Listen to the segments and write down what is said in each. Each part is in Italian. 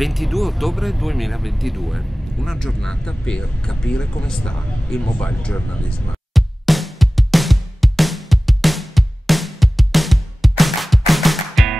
22 ottobre 2022, una giornata per capire come sta il mobile journalism.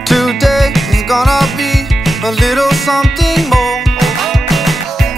Today is gonna be a little something more.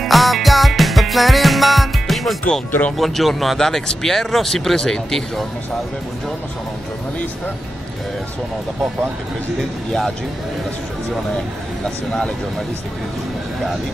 I've got a plan in mind. Primo incontro, buongiorno ad Alex Pierro, si presenti. Buongiorno, salve, buongiorno, sono un giornalista, eh, sono da poco anche presidente di AGI, l'Associazione Nazionale Giornalisti e Critici Musicali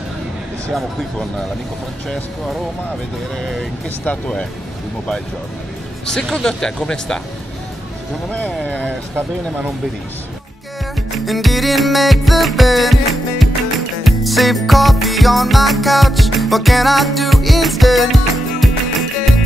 e siamo qui con l'amico Francesco a Roma a vedere in che stato è il mobile journalism. Secondo te come sta? Secondo me sta bene ma non benissimo. and didn't make the bed. Sip coffee on my couch, what can I do instead?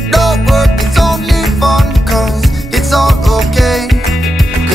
No work, it's only fun, cause it's all.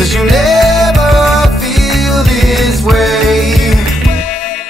Cause you never feel this way.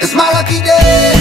It's my lucky day.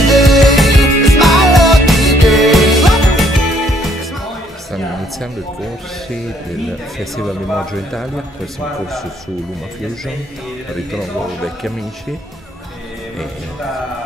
stanno iniziando i corsi del Festival di Moggio Italia, questo è un corso su Luma Fusion, ritrovo vecchi amici e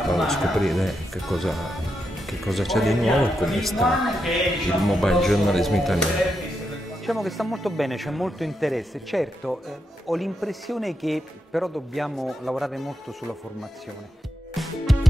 vado a scoprire che cosa, che cosa c'è di nuovo e come sta il mobile journalism italiano. Diciamo che sta molto bene, c'è molto interesse. Certo, eh, ho l'impressione che però dobbiamo lavorare molto sulla formazione.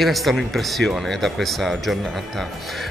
Mi resta un'impressione da questa giornata,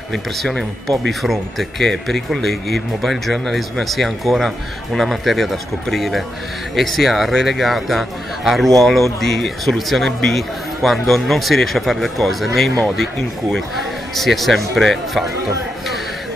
l'impressione un po' bifronte che per i colleghi il mobile journalism sia ancora una materia da scoprire e sia relegata al ruolo di soluzione B quando non si riesce a fare le cose nei modi in cui si è sempre fatto.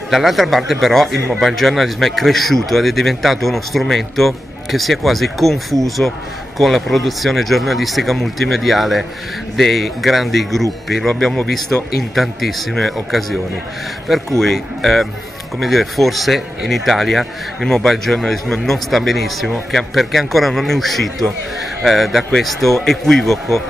Dall'altra parte però il mobile journalism è cresciuto ed è diventato uno strumento che si è quasi confuso con la produzione giornalistica multimediale dei grandi gruppi, lo abbiamo visto in tantissime occasioni, per cui eh, come dire, forse in Italia il mobile journalism non sta benissimo perché ancora non è uscito eh, da questo equivoco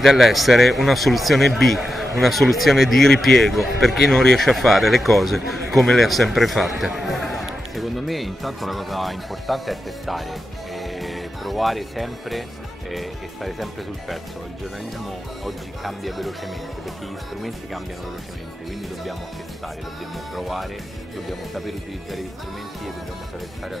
dell'essere una soluzione B, una soluzione di ripiego per chi non riesce a fare le cose come le ha sempre fatte. Secondo me intanto la cosa importante è testare, e provare sempre e, e stare sempre sul pezzo. Il giornalismo oggi cambia velocemente perché gli strumenti cambiano velocemente, quindi dobbiamo testare, dobbiamo provare, dobbiamo sapere utilizzare gli strumenti e dobbiamo saper stare al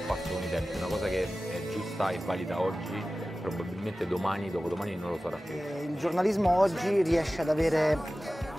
passo con i tempi. Una cosa che è giusta e valida oggi probabilmente domani, dopodomani non lo sarà più. Eh, il giornalismo oggi riesce ad avere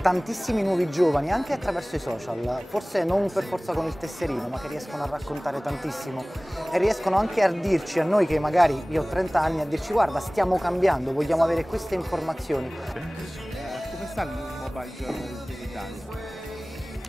tantissimi nuovi giovani anche attraverso i social, forse non per forza con il tesserino, ma che riescono a raccontare tantissimo e riescono anche a dirci a noi che magari io ho 30 anni a dirci guarda stiamo cambiando, vogliamo avere queste informazioni. Come sta il mobile journalism in Italia?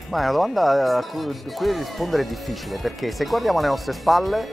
Ma è una domanda a cui, a cui rispondere è difficile perché se guardiamo alle nostre spalle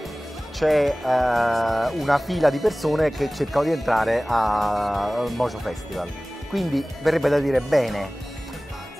c'è eh, una fila di persone che cercano di entrare al Mojo Festival. Quindi verrebbe da dire bene,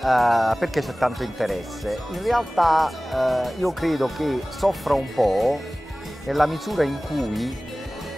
eh, perché c'è tanto interesse. In realtà eh, io credo che soffra un po' nella misura in cui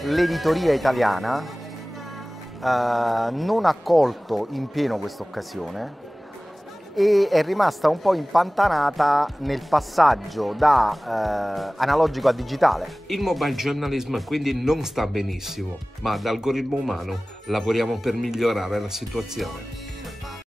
l'editoria italiana eh, non ha colto in pieno questa occasione e è rimasta un po' impantanata nel passaggio da eh, analogico a digitale. Il mobile journalism quindi non sta benissimo, ma ad algoritmo umano lavoriamo per migliorare la situazione.